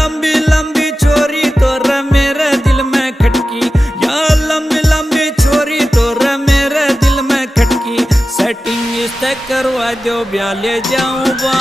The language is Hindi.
लंबी लंबी छोरी तोर मेरे दिल में खटकी। या लंबी लंबी छोरी तोर मेरे दिल में खटकी। सेटिंग इस करवा दो ब्याह ले जाऊँ बा